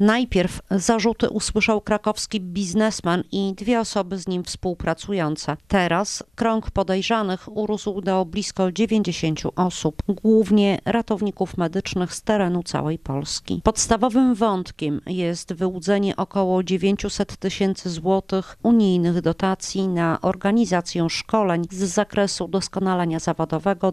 Najpierw zarzuty usłyszał krakowski biznesmen i dwie osoby z nim współpracujące. Teraz krąg podejrzanych urósł do blisko 90 osób, głównie ratowników medycznych z terenu całej Polski. Podstawowym wątkiem jest wyłudzenie około 900 tysięcy złotych unijnych dotacji na organizację szkoleń z zakresu doskonalenia zawodowego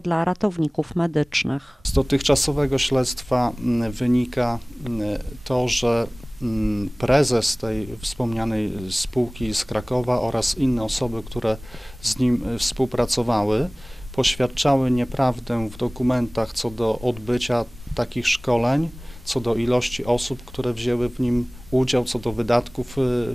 dla ratowników medycznych. Z dotychczasowego śledztwa mm, wynika mm, to, że mm, prezes tej wspomnianej spółki z Krakowa oraz inne osoby, które z nim y, współpracowały, poświadczały nieprawdę w dokumentach co do odbycia takich szkoleń, co do ilości osób, które wzięły w nim udział, co do wydatków y,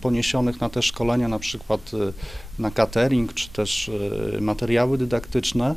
poniesionych na te szkolenia, na przykład y, na catering czy też materiały dydaktyczne.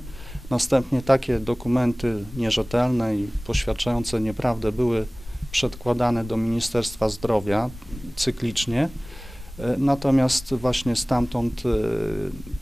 Następnie takie dokumenty nierzetelne i poświadczające nieprawdę były przedkładane do Ministerstwa Zdrowia cyklicznie. E, natomiast właśnie stamtąd e,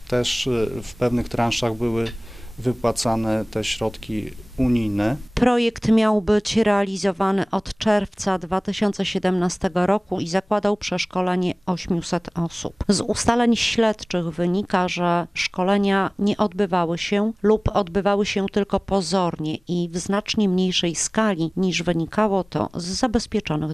też e, w pewnych transzach były wypłacane te środki unijne. Projekt miał być realizowany od czerwca 2017 roku i zakładał przeszkolenie 800 osób. Z ustaleń śledczych wynika, że szkolenia nie odbywały się lub odbywały się tylko pozornie i w znacznie mniejszej skali niż wynikało to z zabezpieczonych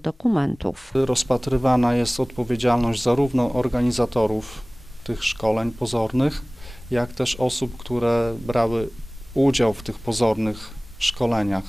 dokumentów. Rozpatrywana jest odpowiedzialność zarówno organizatorów tych szkoleń pozornych, jak też osób, które brały udział w tych pozornych szkoleniach.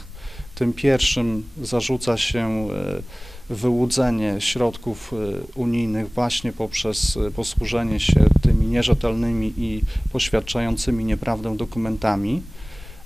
Tym pierwszym zarzuca się e, wyłudzenie środków e, unijnych właśnie poprzez e, posłużenie się tymi nierzetelnymi i poświadczającymi nieprawdę dokumentami,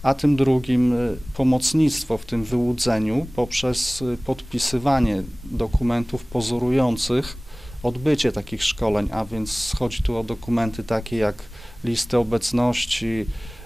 a tym drugim pomocnictwo w tym wyłudzeniu poprzez podpisywanie dokumentów pozorujących odbycie takich szkoleń, a więc chodzi tu o dokumenty takie jak listy obecności,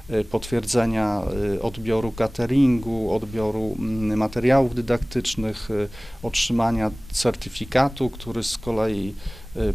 y, potwierdzenia y, odbioru cateringu, odbioru mm, materiałów dydaktycznych, y, otrzymania certyfikatu, który z kolei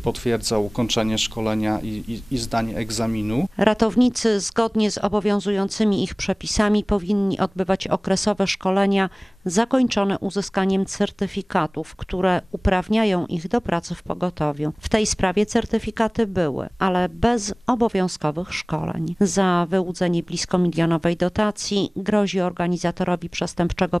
potwierdza ukończenie szkolenia i, i, i, zdanie egzaminu. Ratownicy zgodnie z obowiązującymi ich przepisami powinni odbywać okresowe szkolenia zakończone uzyskaniem certyfikatów, które uprawniają ich do pracy w pogotowiu. W tej sprawie certyfikaty były, ale bez obowiązkowych szkoleń. Za wyłudzenie blisko milionowej dotacji grozi organizatorowi przestępczego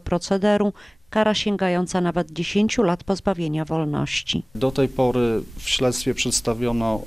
procederu kara sięgająca nawet 10 lat pozbawienia wolności. Do tej pory w śledztwie przedstawiono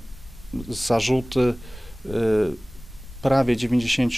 zarzuty y, prawie 90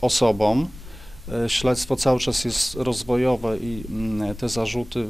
osobom. E, śledztwo cały czas jest rozwojowe i mm, te zarzuty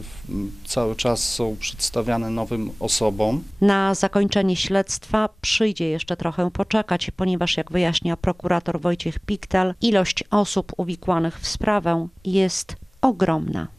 cały czas są przedstawiane nowym osobom. Na zakończenie śledztwa przyjdzie jeszcze trochę poczekać, ponieważ jak wyjaśnia prokurator Wojciech Piktel, ilość osób uwikłanych w sprawę jest ogromna.